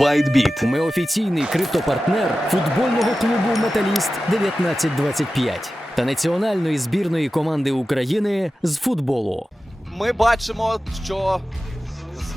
Байтбіт. Ми офіційний криптопартнер футбольного клубу Металіст 1925 та національної збірної команди України з футболу. Ми бачимо, що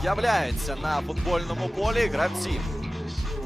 з'являються на футбольному полі гравці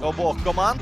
обох команд.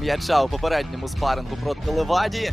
М'яча у попередньому спарингу проти Леваді.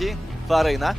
І Фарина.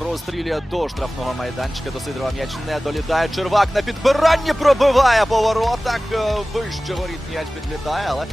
Прострілює до штрафного майданчика. До Сидорова м'яч не долітає. Червак на підбиранні пробиває по воротах. Е, Вище воріт м'яч підлітає, але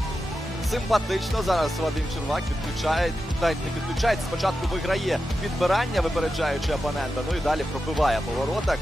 симпатично зараз Вадим Червак підключає. Та не підключається. Спочатку виграє підбирання, випереджаючи опонента. Ну і далі пробиває по воротах.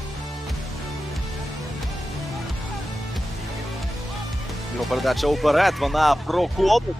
Його передача уперед. Вона прокопить.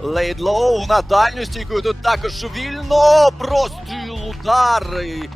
Лейдлоу на дальню стійку. І Тут також вільно. Простріл удар. І...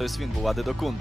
Ось він був Адедокун.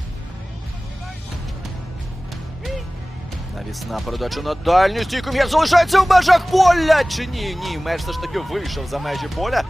Навісна передача на дальню стійку. М'яч залишається в межах поля. Чи ні? Ні, м'яч все ж таки вийшов за межі поля.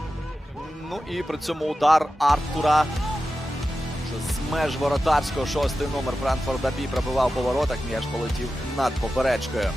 Ну і при цьому удар Артура. Що з меж воротарського шостий номер Франкфорда Бі пробивав по воротах. М'яч полетів над поперечкою.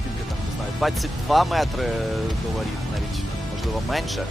Скільки там, не знаю, 22 метри до воріт, навіть, можливо, менше.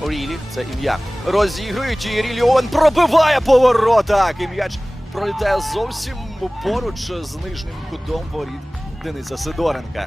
Орілі, це ім'я. Розігрують і Рілі Оуен пробиває по воротах. І м'яч пролітає зовсім поруч з нижнім кутом воріт Дениса Сидоренка.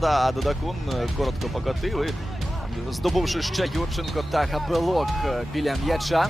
Да, Додакун коротко покотив і здобувши ще Юрченко та Габелок е, біля м'яча.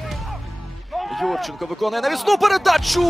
Юрченко виконує навісну передачу.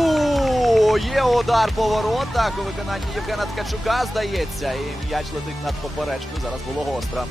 Є удар по воротах у виконанні Євгена Ткачука, здається. І м'яч летить над поперечкою. Зараз було гостро.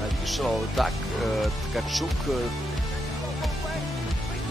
Навішав. Так, е, Ткачук.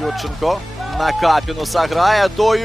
Юрченко на Капінуса грає. Той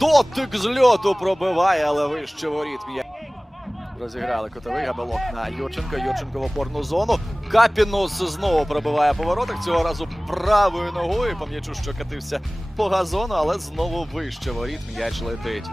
дотик з льоту пробиває, але вище воріт. Розіграли котовий габелок на Юрченка. Юрченко в опорну зону. Капінус знову пробиває по воротах. Цього разу правою ногою. По що катився по газону, але знову вище воріт. М'яч летить.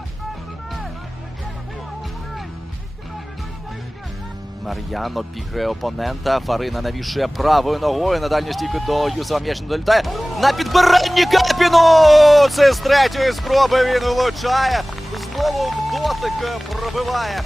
Мар'ян обігрує опонента. Фарина навішує правою ногою на дальню стійку до Юсова м'яч не долітає. На підбиранні Капіну! Це з третьої спроби він влучає. Знову в дотик пробиває.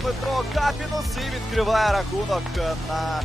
Дмитро Капінус і відкриває рахунок на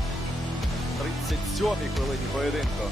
37-й хвилині поєдинку.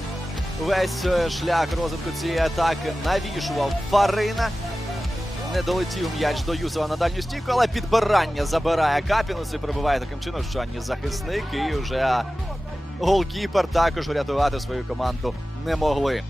Весь е, шлях розвитку цієї атаки навішував Фарина. Не долетів м'яч до Юсова на дальню стійку, але підбирання забирає Капінус і прибиває таким чином, що ані захисник і вже голкіпер також врятувати свою команду не могли.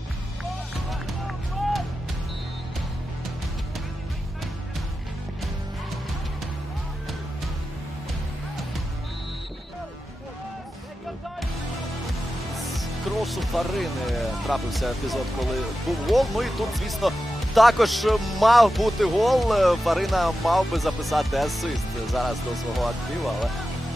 Кросу Фарини трапився епізод, коли був гол. Ну і тут, звісно, також мав бути гол. Фарина мав би записати асист зараз до свого актива, але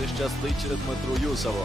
не щастить Дмитру Юсову.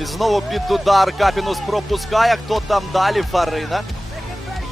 І знову під удар Капінус пропускає. Хто там далі? Фарина.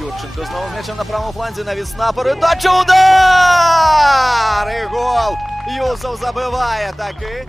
Юрченко знову м'ячем на правому фланзі. Навісна передача. Удар! І гол! Юсов забиває таки.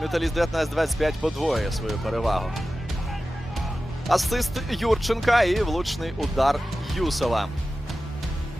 Металіст 19-25 подвоює свою перевагу. Асист Юрченка і влучний удар Юсова.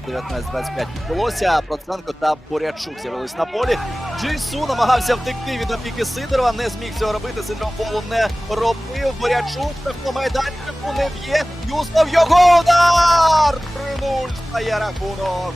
19-25 відбулося. Проценко та Борячук з'явились на полі. Джейсу намагався втекти від опіки Сидорова. Не зміг цього робити. Сидоров полу не робив. Борячук на майданчику не б'є. Юсов його удар! 3-0 стає рахунок.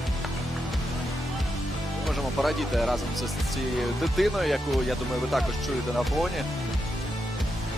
Порадіти разом з цією дитиною, яку, я думаю, ви також чуєте на фоні.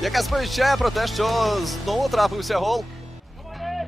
Яка сповіщає про те, що знову трапився гол.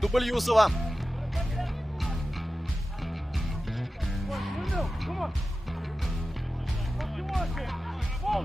Дубль Юсова.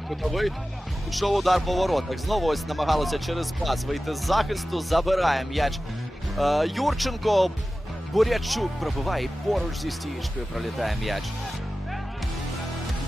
Кутовий. Пішов удар по воротах. Знову ось намагалося через пас вийти з захисту. Забирає м'яч е, Юрченко. Бурячук пробиває поруч зі стієчкою пролітає м'яч.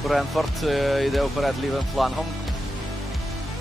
Бренфорд е, йде вперед лівим флангом.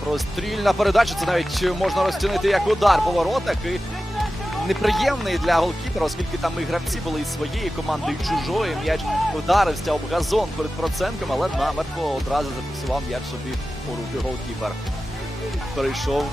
Прострільна передача. Це навіть можна розцінити як удар по воротах. І неприємний для голкіпера, оскільки там і гравці були і своєї команди, і чужої. М'яч вдарився об газон перед Проценком, але намертво одразу зафіксував м'яч собі у руки голкіпер. Перейшов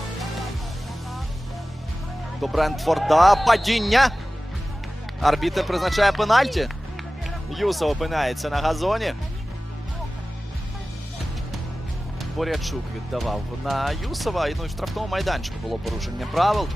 до Брентфорда. Падіння. Арбітер призначає пенальті. Юсов опинається на газоні. Борячук віддавав на Юсова. І ну, і в штрафному майданчику було порушення правил.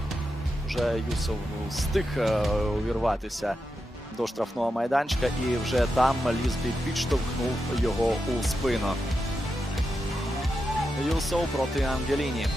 Вже Юсов встиг е, увірватися до штрафного майданчика, і вже там Лізбі підштовхнув його у спину. Юсов проти Ангеліні.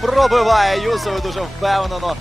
Пробиває Юсов і дуже впевнено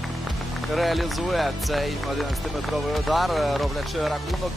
реалізує цей 11-метровий удар, е, роблячи рахунок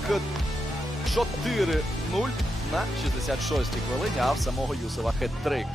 4-0 на 66-й хвилині, а в самого Юсова хет-трик.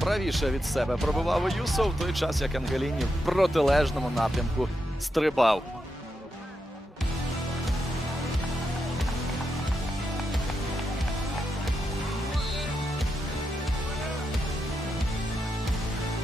Правіше від себе пробивав Юсов в той час, як Ангеліні в протилежному напрямку стрибав.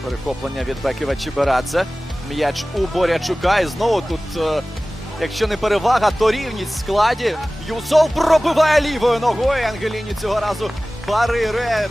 Перехоплення від Беківа Чіберадзе. М'яч у Борячука. І знову тут, е, якщо не перевага, то рівність в складі. Юсов пробиває лівою ногою. Ангеліні цього разу парирує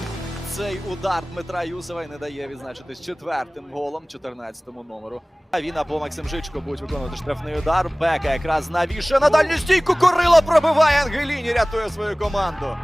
цей удар Дмитра Юсова і не дає відзначитись четвертим голом, 14-му номеру. А він або Максим Жичко будуть виконувати штрафний удар. Бека якраз навішує на дальню стійку. Корила пробиває Ангеліні, рятує свою команду.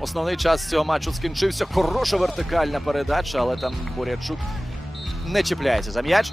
Основний час цього матчу скінчився. Хороша вертикальна передача, але там Бурячук не чіпляється за м'яч.